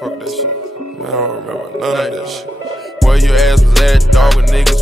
fuck that shit. Man, I don't remember none of that shit. Where your ass was at, dog, when niggas.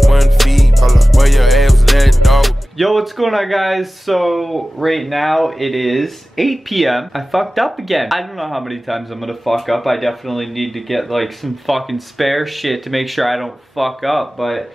Hold up. Where your ass was at, dog. Yo, what's going on guys? So, right now it is 8 p.m. I fucked up again. I don't know how many times I'm gonna fuck up. I definitely need to get like some fucking spare shit to make sure I don't fuck up, but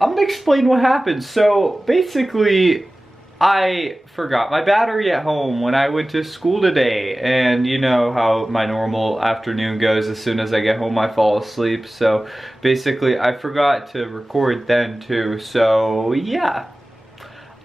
I'm gonna explain what happened. So, basically, I forgot my battery at home when I went to school today and you know how my normal afternoon goes as soon as I get home I fall asleep so basically I forgot to record then too so yeah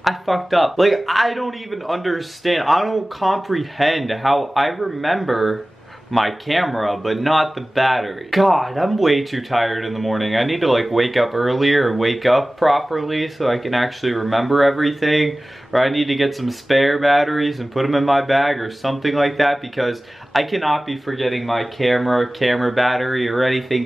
I fucked up. Like, I don't even understand. I don't comprehend how I remember my camera, but not the battery. God, I'm way too tired in the morning. I need to like wake up earlier and wake up properly so I can actually remember everything. Or I need to get some spare batteries and put them in my bag or something like that because I cannot be forgetting my camera, camera battery or anything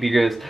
because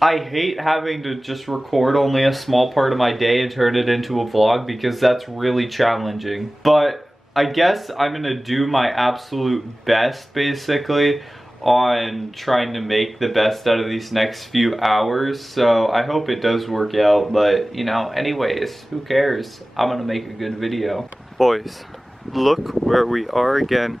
I hate having to just record only a small part of my day and turn it into a vlog because that's really challenging. But I guess I'm gonna do my absolute best basically on trying to make the best out of these next few hours. So I hope it does work out, but you know, anyways, who cares? I'm gonna make a good video. Boys, look where we are again.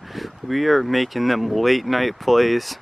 We are making them late night plays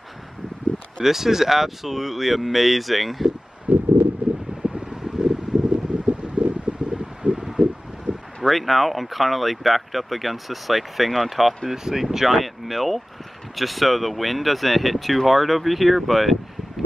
this is absolutely amazing. Right now, I'm kind of like backed up against this like thing on top of this like giant mill, just so the wind doesn't hit too hard over here, but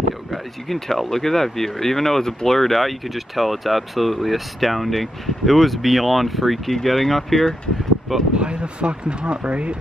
yo guys, you can tell, look at that view. Even though it's blurred out, you can just tell it's absolutely astounding. It was beyond freaky getting up here, but why the fuck not, right?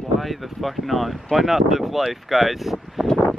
Why the fuck not? Why not live life, guys?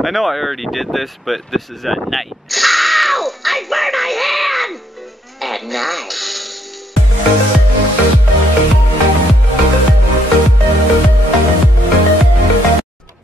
I know I already did this, but this is at night.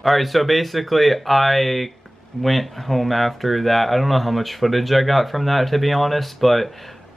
Alright, so basically I went home after that. I don't know how much footage I got from that to be honest, but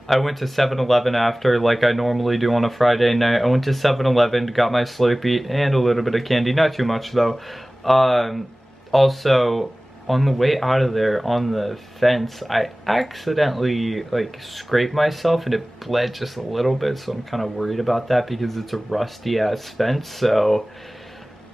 I went to 7-Eleven after like I normally do on a Friday night. I went to 7-Eleven, got my Slurpee and a little bit of candy, not too much though. Um, also, on the way out of there on the fence, I accidentally like scraped myself and it bled just a little bit. So I'm kind of worried about that because it's a rusty ass fence. So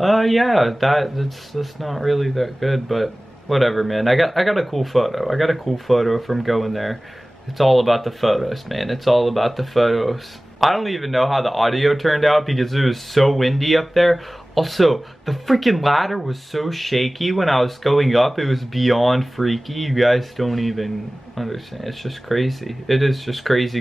uh, yeah, that, that's, that's not really that good, but whatever, man. I got, I got a cool photo. I got a cool photo from going there. It's all about the photos, man. It's all about the photos. I don't even know how the audio turned out because it was so windy up there. Also, the freaking ladder was so shaky when I was going up. It was beyond freaky. You guys don't even understand. It's just crazy. It is just crazy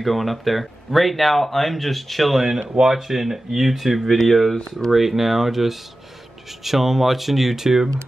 going up there. Right now, I'm just chilling, watching YouTube videos right now. Just, just chilling, watching YouTube.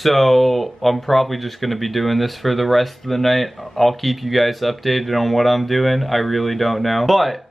So I'm probably just gonna be doing this for the rest of the night. I'll keep you guys updated on what I'm doing. I really don't know. But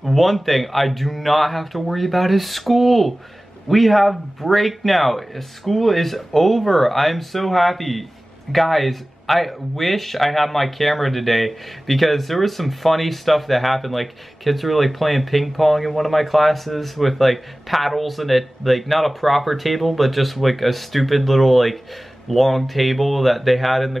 one thing I do not have to worry about is school. We have break now. School is over. I'm so happy. Guys, I wish I had my camera today because there was some funny stuff that happened. Like kids were like playing ping pong in one of my classes with like paddles and it like not a proper table but just like a stupid little like long table that they had in the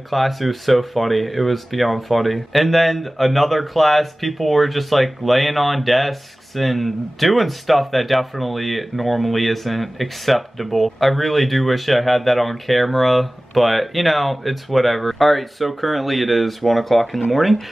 class. It was so funny. It was beyond funny. And then another class, people were just like laying on desks and doing stuff that definitely normally isn't acceptable. I really do wish I had that on camera, but you know, it's whatever. All right, so currently it is one o'clock in the morning.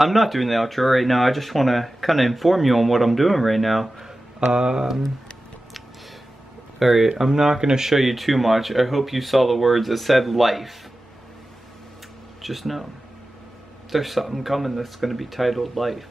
I'm not doing the outro right now. I just want to kind of inform you on what I'm doing right now. Um, all right, I'm not going to show you too much. I hope you saw the words. It said life. Just know there's something coming that's going to be titled life.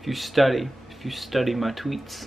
If you study, if you study my tweets,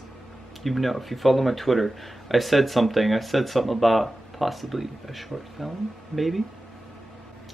you know, if you follow my Twitter, I said something. I said something about possibly a short film, maybe.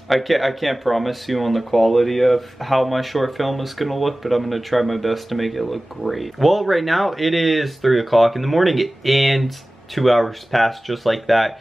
I can't I can't promise you on the quality of how my short film is gonna look, but I'm gonna try my best to make it look great. Well, right now it is three o'clock in the morning and two hours passed just like that.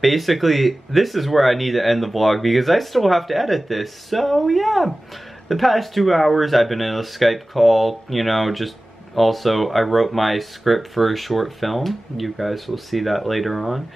Basically, this is where I need to end the vlog because I still have to edit this. So yeah, the past two hours I've been in a Skype call, you know, just also, I wrote my script for a short film. You guys will see that later on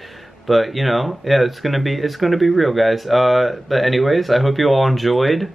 but you know yeah it's gonna be it's gonna be real guys. Uh but anyways i hope you all enjoyed.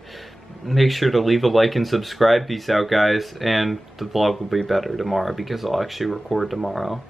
Make sure to leave a like and subscribe. Peace out guys. And the vlog will be better tomorrow because i'll actually record tomorrow.